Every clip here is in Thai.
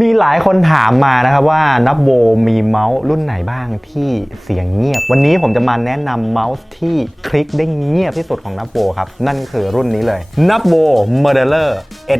มีหลายคนถามมานะครับว่านับโวมีเมาส์รุ่นไหนบ้างที่เสียงเงียบ วันนี้ผมจะมาแนะนำเมาส์ที่คลิกได้เงียบที่สุดของนับโวครับ นั่นคือรุ่นนี้เลยนับโว Murderer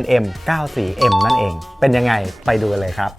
NM 94M นั่นเอง เป็นยังไงไปดูกันเลยครับ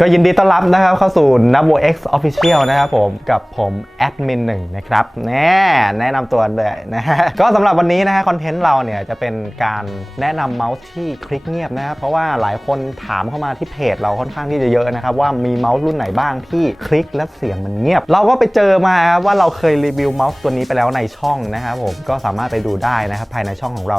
ก็ยินดีต้อนรับนะครับเข้าสู่ n a v o X Official นะครับผมกับผมแอดมินหนึ่งนะครับแน่แนะนำตัวเลยนะฮะก็สำหรับวันนี้นะฮะคอนเทนต์เราเนี่ยจะเป็นการแนะนำเมาส์ที่คลิกเงียบนะครับเพราะว่าหลายคนถามเข้ามาที่เพจเราค่อนข้างที่จะเยอะนะครับว่ามีเมาส์รุ่นไหนบ้างที่คลิกและเสียงมันเงียบ เราก็ไปเจอมาครับว่าเราเคยรีวิวเมาส์ตัวนี้ไปแล้วในช่องนะครับผมก็สามารถไปดูได้นะครับภายในช่องของเรา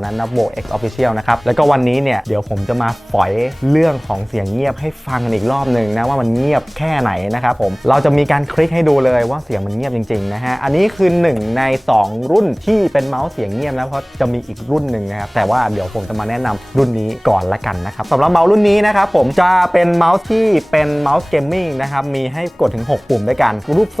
นั้น n a v o X Official นะครับแล้วก็วันนี้เนี่ยเดี๋ยวผมจะมาฝอยเรื่องของเสียงเงียบให้ฟังอีกรอบหนึ่งนะว่ามันเงียบแค่ไหนนะครับผมเราจะมีการคลิกให้ดูเลยว่าเสียงมันเงียบจริงๆนะฮะอันนี้คือ 1 ใน 2 รุ่นที่เป็นเมาส์เสียงเงียบนะเพราะจะมีอีกรุ่นหนึ่งนะครับแต่ว่าเดี๋ยวผมจะมาแนะนำรุ่นนี้ก่อนละกันนะครับสำหรับเมาส์รุ่นนี้นะครับผมจะเป็นเมาส์ที่เป็นเมาส์เกมมิ่งนะครับมีให้กดถึง 6 ปุ่มด้วยกัน รูปท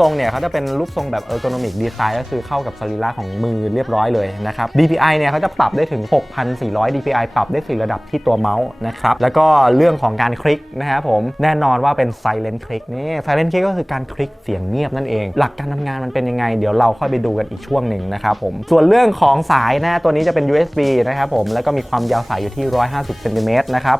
รงเนี่ยเขาจะเป็นรูปทรงแบบ ergonomic design ก็คือเข้ากับสรีระของมือเรียบร้อยเลยนะครับ DPI เนี่ยเขาจะปรับได้ถึง 6,400 DPI ปรับได้4ระดับที่ตัวเมาส์นะครับแล้วก็เรื่องของการคลิกนะครับผมแน่นอนว่าเป็น silent click นี่ silent click ก็คือการคลิกเสียงเงียบนั่นเอง หลักการทำงานมันเป็นยังไง เดี๋ยวเราค่อยไปดูกันอีกช่วงหนึ่งนะครับผม ส่วนเรื่องของสายนะตัวนี้จะเป็น USB นะครับผม แล้วก็มีความยาวสายอยู่ที่ 150เซนติเมตรนะครับ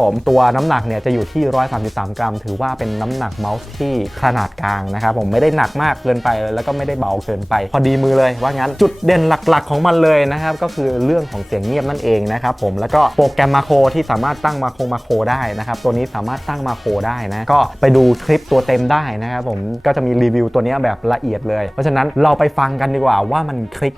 ผม ตัวน้ำหนักเนี่ยจะอยู่ที่ 133 กรัม ถือว่าเป็นน้ำหนักเมาส์ที่ขนาดกลางนะครับผม ไม่ได้หนักมากเกินไป แล้วก็ไม่ได้เบาเกินไป พอดีมือเลย ว่างั้น จุดเด่นหลัก ๆ ของมันเลยนะครับ ก็คือเรื่องของเสียงเงียบนั่นเองนะครับผม แล้วก็โปรแกรมมาโครที่สามารถตั้งมาโครมาโครได้นะครับ ตัวนี้สามารถตั้งมาโครได้นะ ก็ไปดูคลิปตัวเต็มได้นะครับผมก็จะมีรีวิวตัวนี้แบบละเอียดเลย เพราะฉะนั้นเราไปฟังกันดีกว่าว่ามันคลิก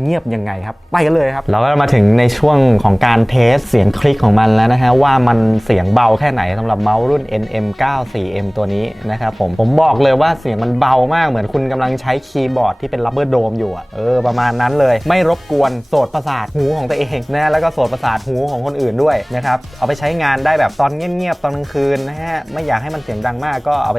เงียบยังไงครับ ไปกันเลยครับ เราก็มาถึงในช่วงของการเทสเสียงคลิกของมันแล้วนะฮะว่ามันเสียงเบาแค่ไหนสำหรับเมาส์รุ่น NM94M ตัวนี้นะครับผมผมบอกเลยว่าเสียงมันเบามากเหมือนคุณกำลังใช้คีย์บอร์ดที่เป็นรับเบอร์โดมอยู่อะเออประมาณนั้นเลยไม่รบกวนโสดประสาทหูของตัวเองนะแล้วก็โสดประสาทหูของคนอื่นด้วยนะครับเอาไปใช้งานได้แบบตอนเงียบๆตอนกลางคืนนะฮะไม่อยากให้มันเสียงดังมากก็เอาไป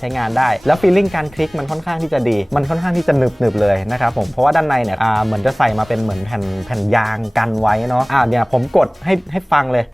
ใช้งานได้ แล้วฟีลลิ่งการคลิกมันค่อนข้างที่จะดี มันค่อนข้างที่จะหนึบๆเลยนะครับผมเพราะว่าด้านในเนี่ยอ่าเหมือนจะใส่มาเป็นเหมือนแผ่นแผ่นยางกันไว้เนาะอ่าเนี่ยผมกดให้ให้ฟังเลย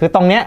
คือตรงเนี้ย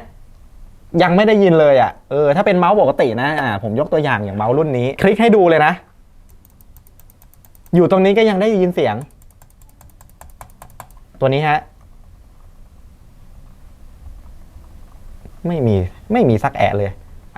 ยังไม่ได้ยินเลยอะ่ะเออถ้าเป็นเมาส์ปกตินะอ่าผมยกตัวอย่างอย่างเมาส์รุ่นนี้ คลิกให้ดูเลยนะ อยู่ตรงนี้ก็ยังได้ยินเสียง ตัวนี้ฮะ ไม่มีไม่มีสักแอะเลย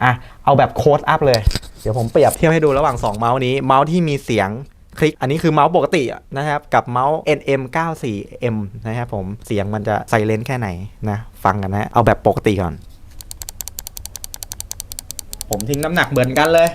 อะเอาแบบโค้ดอัพเลย เดี๋ยวผมเปรียบเทียบให้ดูระหว่าง 2 เมาส์นี้เมาส์ที่มีเสียงคลิก อันนี้คือเมาส์ปกติอะนะครับ กับเมาส์ NM94M นะครับผมเสียงมันจะไซเลนแค่ไหนนะ ฟังกันนะ เอาแบบปกติก่อน ผมทิ้งน้ำหนักเหมือนกันเลย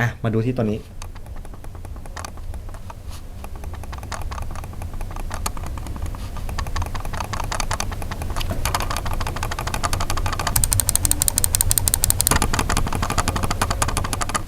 อะ มาดูที่ตัวนี้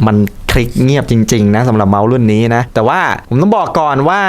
มันคลิกเงียบจริงๆนะสำหรับเมาส์รุ่นนี้นะ แต่ว่าผมต้องบอกก่อนว่า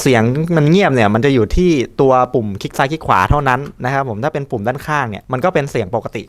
เสียงมันเงียบเนี่ยมันจะอยู่ที่ตัวปุ่มคลิกซ้ายคลิกขวาเท่านั้นนะครับผมถ้าเป็นปุ่มด้านข้างเนี่ยมันก็เป็นเสียงปกติ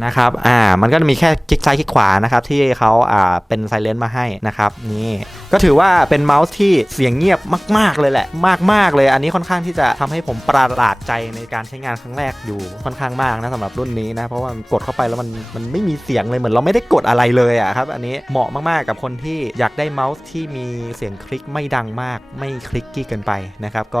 นะครับอ่ามันก็จะมีแค่คลิกซ้ายคลิกขวานะครับที่เขาอ่าเป็นไซเลนต์มาให้นะครับนี่ก็ถือว่าเป็นเมาส์ที่เสียงเงียบมาก ๆ เลยแหละ มาก ๆ เลย อันนี้ค่อนข้างที่จะทำให้ผมประหลาดใจในการใช้งานครั้งแรกอยู่ค่อนข้างมากนะสำหรับรุ่นนี้นะเพราะว่ามันกดเข้าไปแล้วมันมันไม่มีเสียงเลยเหมือนเราไม่ได้กดอะไรเลยอะครับอันนี้เหมาะมาก ๆ กับคนที่อยากได้เมาส์ที่มีเสียงคลิกไม่ดังมาก ไม่คลิกกี้เกินไปนะครับก็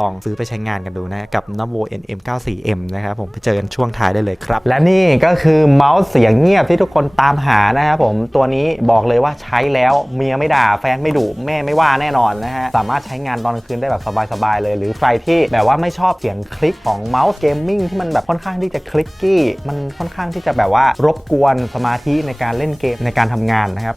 ลองซื้อไปใช้งานกันดูนะกับ n a v o NM94M นะครับผมไปเจอกันช่วงท้ายได้เลยครับ และนี่ก็คือเมาส์เสียงเงียบที่ทุกคนตามหานะครับผมตัวนี้บอกเลยว่าใช้แล้วเมียไม่ด่าแฟนไม่ดุแม่ไม่ว่าแน่นอนนะฮะสามารถใช้งานตอนกลางคืนได้แบบสบายๆเลย หรือใครที่แบบว่าไม่ชอบเสียงคลิกของเมาส์เกมมิ่งที่มันแบบค่อนข้างที่จะคลิกกี้มันค่อนข้างที่จะแบบว่ารบกวนสมาธิในการเล่นเกมในการทำงานนะครับ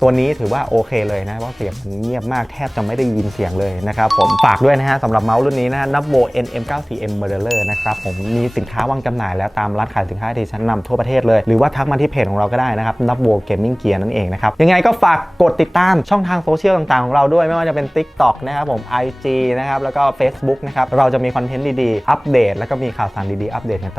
ตัวนี้ถือว่าโอเคเลยนะว่าเสียงมันเงียบมากแทบจะไม่ได้ยินเสียงเลยนะครับผมฝากด้วยนะฮะสำหรับเมาส์รุ่นนี้นะนับโว NM94M Modeler นะครับผมมีสินค้าวางจำหน่ายแล้วตามร้านขายสินค้าที่ชั้นนำทั่วประเทศเลยหรือรือว่าทักมาที่เพจของเราก็ได้นะครับนับโวเกมมิ่งเกียร์นั่นเองนะครับยังไงก็ฝากกดติดตามช่องทางโซเชียลต่างๆของเราด้วยไม่ว่าจะเป็น TikTok นะครับผม IG นะครับแล้วก็ Facebook นะครับเราจะมีคอนเทนต์ดีๆอัปเดต แล้วก็มีข่าวสารดีๆอัปเดตกัน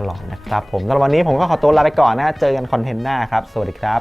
ตลอดนะครับผมสำหรับวันนี้ผมก็ขอตัวลาไปก่อนนะเจอกันคอนเทนต์หน้าครับสวัสดีครับ